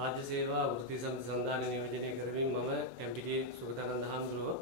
රාජ්‍ය සේවා වෘත්ති සමිති සන්ධානය නියෝජනය කරමින් මම MPT සුගතානන්ද හාමුදුරුවෝ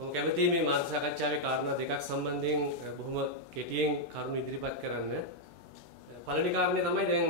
මම කැමතියි මේ මාධ්‍ය සාකච්ඡාවේ කාරණා දෙකක් සම්බන්ධයෙන් බොහොම කෙටියෙන් කරුණු ඉදිරිපත් කරන්න. පළවෙනි කාරණේ තමයි දැන්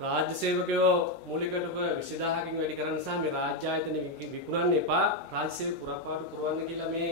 රාජ්‍ය සේවකයෝ මූලිකටම 20000කින් වැඩි කරන්න සහ මේ රාජ්‍ය ආයතන විකුණන්න එපා රාජ්‍ය සේවක පුරපාඩු පුරවන්න කියලා මේ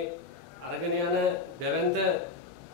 අරගෙන යන දැවැන්ත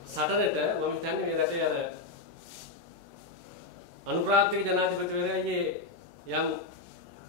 සටනට මම හිතන්නේ මේ රටේ අර අනුප්‍රාප්තික ජනාධිපතිවරයාගේ යම්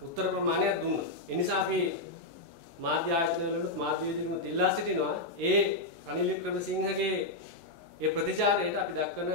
උත්තර ප්‍රමාණයක් දුන්නා. ඒ නිසා අපි මාධ්‍ය ආයතන වලට මාධ්‍ය විදිහට ඉල්ලා සිටිනවා ඒ රනිල් වික්‍රමසිංහගේ ඒ ප්‍රතිචාරයට අපි දක්වන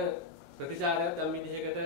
ප්‍රතිචාරයත් යම් විදිහකට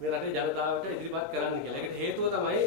මේ රටේ ජනතාවට ඉදිරිපත් කරන්න කියලා. ඒකට හේතුව තමයි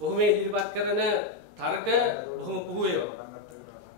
ඔහු මේ ඉදිරිපත් කරන තර්ක බොහොම පුහු ඒවා.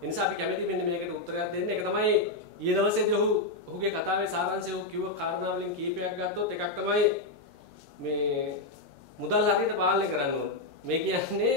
ඒ නිසා අපි කැමති මෙන්න මේකට උත්තරයක් දෙන්න. ඒක තමයි ඊයේ දවසේදී ඔහු ඔහුගේ කතාවේ සාරාංශය ඔහු කිව්ව කාරණා වලින් කීපයක් ගත්තොත් එකක් තමයි මේ මුදල් හරියට පාලනය කරන්න ඕන. මේ කියන්නේ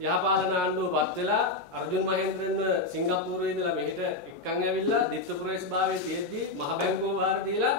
යහපාලන ආණ්ඩුවපත් වෙලා අර්ජුන් මහේන්ද්‍රන්ව සිංගප්පූරුවේ ඉඳලා මෙහෙට එක්කන් ඇවිල්ලා දිත්ත ප්‍රවේශ භාවයේ තියෙද්දි මහ බැංකුව බාර දීලා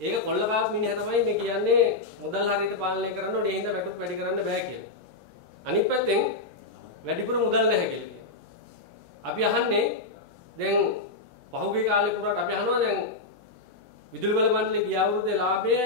ඒක කොල්ලකාප මිනිහා තමයි මේ කියන්නේ මුදල් හරියට පාලනය කරන්න ඕනේ. ඒ හින්දා වැටුප් වැඩි කරන්න බෑ කියලා. අනිත් පැත්තෙන් වැඩිපුර මුදල් නැහැ කියලා. අපි අහන්නේ දැන් පහුගිය කාලේ පුරාට අපි අහනවා දැන් විදුලි බල මණ්ඩලයේ ගිය අවුරුද්දේ ලාභය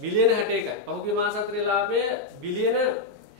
බිලියන 61යි. පහුගිය මාස අතරේ ලාභය බිලියන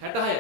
66යි.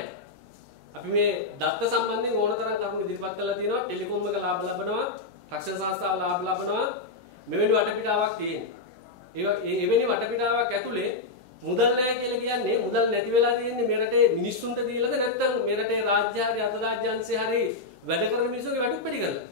අපි මේ දත්ත සම්බන්ධයෙන් ඕන තරම් කරුණු ඉදිරිපත් කරලා තියෙනවා. ටෙලිකොම් එක ලාභ ලබනවා, රක්ෂණ සංස්ථාව ලාභ ලබනවා. මෙවැනි වටපිටාවක් තියෙනවා. ඒ එවැනි වටපිටාවක් ඇතුලේ මුදල් නැහැ කියලා කියන්නේ මුදල් නැති වෙලා තියෙන්නේ මේ රටේ මිනිස්සුන්ට දීලාද නැත්නම් මේ රටේ රාජ්‍ය හරි අධිරාජ්‍යංශය හරි වැඩ කරන මිනිස්සුන්ගේ වැටුප් පිටි කරලා.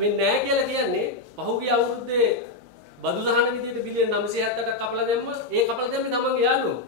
මේ නැහැ කියලා කියන්නේ පහුගිය අවුරුද්දේ බදු දහන විදිහට බිලියන 970ක් කපලා දැම්ම ඒ කපලා දැම්මේ තමන්ගේ යාළුවෝ.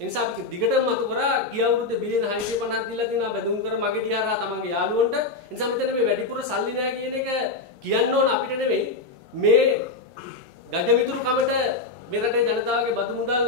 ඒ නිසා අපි දිගටම මතු කරා ගිය අවුරුද්දේ බිලියන 650ක් දීලා තිනවා බැඳුම් කර මගේ දිහා තමන්ගේ යාළුවන්ට. ඒ නිසා මෙතන මේ වැඩිපුර සල්ලි නැහැ කියන එක කියන්න ඕන අපිට නෙවෙයි. මේ ගජමිතුරු කමට මේ රටේ ජනතාවගේ බදු මුදල්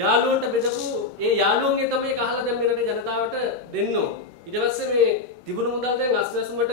යාළුවන්ට බෙදපු ඒ යාළුවන්ගේ තමයි කහලා දැන් මේ රටේ ජනතාවට දෙන්න ඕන. ඊට පස්සේ මේ තිබුණු මුදල් දැන් අස්වැසුමට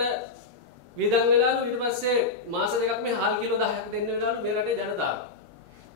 වියදම් වෙලාලු ඊට පස්සේ මාස දෙකක් මේ හාල් කිලෝ 10ක් දෙන්න වෙලාලු මේ රටේ ජනතාව.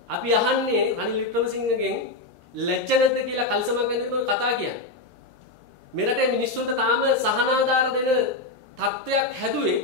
අපි අහන්නේ රනිල් වික්‍රමසිංහගෙන් ලැජ්ජ නැද්ද කියලා කල්සමක් ගැනීම කතා කියන්නේ. මේ රටේ මිනිස්සුන්ට තාම සහනාධාර දෙන තත්ත්වයක් හැදුවේ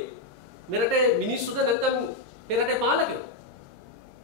මේ රටේ මිනිස්සුද නැත්තම් මේ රටේ පාලකයෝ.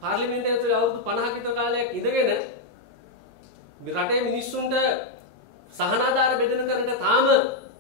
පාර්ලිමේන්තුවේ ඇතුළේ අවුරුදු 50ක විතර කාලයක් ඉඳගෙන මේ රටේ මිනිස්සුන්ට සහනාධාර බෙදෙන තැනට තාම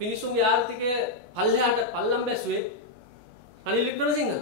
මිනිස්සුන්ගේ ආර්ථිකය පල්ලෙහාට පල්ලම් බැස්සුවේ රනිල් වික්‍රමසිංහ.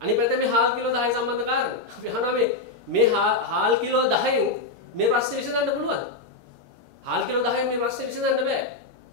අනිත් පැත්තේ මේ හාල් කිලෝ 10 සම්බන්ධ කාරණා. අපි අහනවා මේ මේ හාල් කිලෝ 10න් මේ ප්‍රශ්නේ විසඳන්න පුළුවන්ද? හාල් කිලෝ 10න් මේ ප්‍රශ්නේ විසඳන්න බෑ.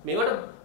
මේවට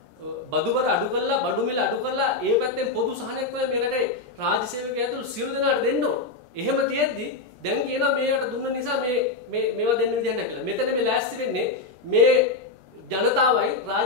බදුබර අඩු කරලා බඩු මිල අඩු කරලා ඒ පැත්තෙන් පොදු සහනයක් වෙන මේ රටේ රාජ්‍ය සේවකයන් ඇතුළු සියලු දෙනාට දෙන්න ඕන. එහෙම තියෙද්දි දැන් කියනවා මේකට දුන්න නිසා මේ මේ මේවා දෙන්න විදිහක් නැහැ කියලා. මෙතන මේ ලෑස්ති වෙන්නේ මේ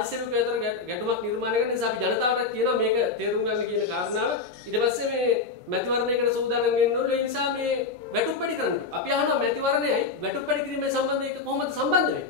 ජනතාවයි රාජ්‍ය සේවකයෝ අතර ගැටුමක් නිර්මාණය කරන නිසා අපි ජනතාවට කියනවා මේක තේරුම් ගන්න කියන කාරණාව. ඊට පස්සේ මේ මැතිවරණයකට සූදානම් වෙන්න ඕනේ. ඒ නිසා මේ වැටුප් වැඩි කරන්න. අපි අහනවා මැතිවරණයයි වැටුප් වැඩි කිරීමේ සම්බන්ධය එක කොහොමද සම්බන්ධ වෙන්නේ?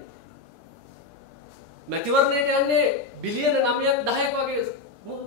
මැතිවරණයට යන්නේ බිලියන 9ක් 10ක් වගේ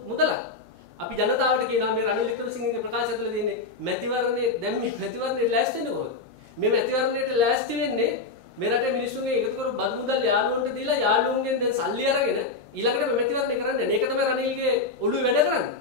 මුදලක්. අපි ජනතාවට කියනවා මේ රනිල් වික්‍රමසිංහගේ ප්‍රකාශය තුළ තියෙන්නේ මැතිවරණයේ දැන් මේ මැතිවරණයට ලෑස්ති වෙන්නේ කොහොමද? මේ මැතිවරණයට ලෑස්ති වෙන්නේ මේ රටේ මිනිස්සුන්ගේ එකතු කරු බදු මුදල් යාළුවන්ට දීලා යාළුවන්ගෙන් දැන් සල්ලි අරගෙන ඊළඟට මැතිවරණය කරන්නේ. මේක තමයි රනිල්ගේ ඔළුවේ වැඩ කරන්නේ.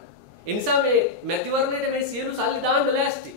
ඒ නිසා මේ මැතිවරණයට මේ සියලු සල්ලි දාන්න ලෑස්ති.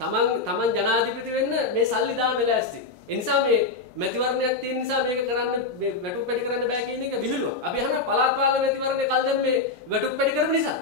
තමන් තමන් ජනාධිපති වෙන්න මේ සල්ලි දාන්න ලෑස්ති. ඒ නිසා මේ මැතිවරණයක් තියෙන නිසා මේක කරන්න මේ වැටුප් පැටි කරන්න බෑ කියන එක විහිළුවක්. අපි අහන පළාත් පාලන මැතිවරණය කල් දැන් මේ වැටුප් පැටි කරන නිසා.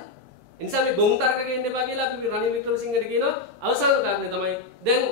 ඒ නිසා මේ ගොන් තර්ක ගේන්න එපා කියලා අපි රනිල් වික්‍රමසිංහට කියනවා අවසාන කාරණේ තමයි දැන්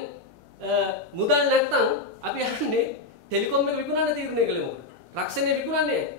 මුදල් නැත්තම් අපි අහන්නේ ටෙලිකොම් එක විකුණන්න තීරණය කළේ මොකද? රක්ෂණය විකුණන්නේ.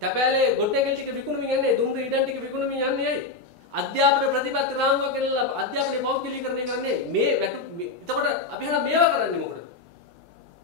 තැපෑලේ ගොඩනැගිලි ටික විකුණමින් යන්නේ දුම්රිය ඉඩම් ටික විකුණමින් යන්නේ ඇයි? අධ්‍යාපන ප්‍රතිපත්ති රාමුවක් කියලා අධ්‍යාපනයේ පෞද්ගලීකරණය කරන්නේ මේ වැටු එතකොට අපි හන මේවා කරන්නේ මොකද?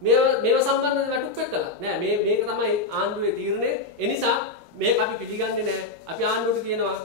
මේවා මේවා සම්බන්ධව වැටුප් එක්කලා නෑ මේ මේක තමයි ආණ්ඩුවේ තීරණය. ඒ නිසා මේක අපි පිළිගන්නේ නෑ. අපි ආණ්ඩුවට කියනවා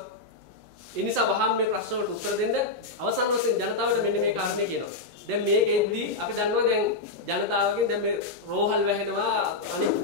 ඒ නිසා වහාම මේ ප්‍රශ්න වලට උත්තර දෙන්න අවසන් වශයෙන් ජනතාවට මෙන්න මේ කාරණේ කියනවා. දැන් මේකෙද්දී අපි දන්නවා දැන් ජනතාවගෙන් දැන් මේ රෝහල් වැහෙනවා අනිත්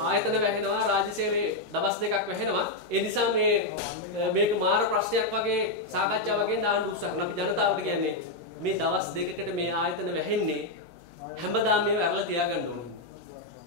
ආයතන වැහෙනවා රාජ්‍ය සේවයේ දවස් දෙකක් වැහෙනවා ඒ නිසා මේ මේක මාර ප්‍රශ්නයක් වගේ සාකච්ඡා වගේ දාන්න උත්සාහ කරනවා අපි ජනතාවට කියන්නේ මේ දවස් දෙකකට මේ ආයතන වැහෙන්නේ හැමදාම මේව ඇරලා තියාගන්න ඕනේ.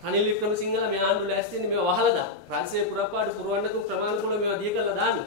රනිල් වික්‍රමසිංහලා මේ ආණ්ඩුව ලෑස්තින්නේ මේව වහලා දාන්න. රාජ්‍ය පුරපාඩු පුරවන්න තු ප්‍රමාණිකුල මේව දිය කරලා දාන්න.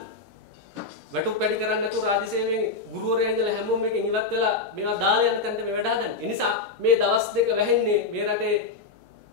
වැටුප් වැඩි කරන්නේ නැතුව රාජ්‍ය සේවයෙන් ගුරුවරයා ඉඳලා හැමෝම මේකෙන් ඉවත් වෙලා මේවා දාලා යන තැනට මේ වැඩ හදන්නේ. ඒ නිසා මේ දවස් දෙක වැහෙන්නේ මේ රටේ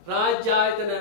රාජ්‍ය ආයතන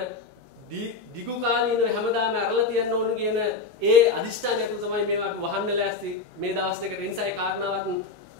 දිගු කාලීනව හැමදාම අරලා තියන්න ඕන කියන ඒ අදිෂ්ඨානය තුළ තමයි මේවට වහන්න ලෑස්ති මේ දවස් දෙකට ඒ නිසා ඒ කාරණාවත්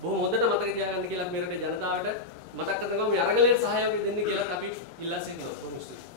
බොහොම හොඳට මතක තියාගන්න කියලා මේ රටේ ජනතාවට මතක් කරනවා මේ අරගලයට සහයෝගය දෙන්න කියලා අපි ඉල්ලා සිටිනවා.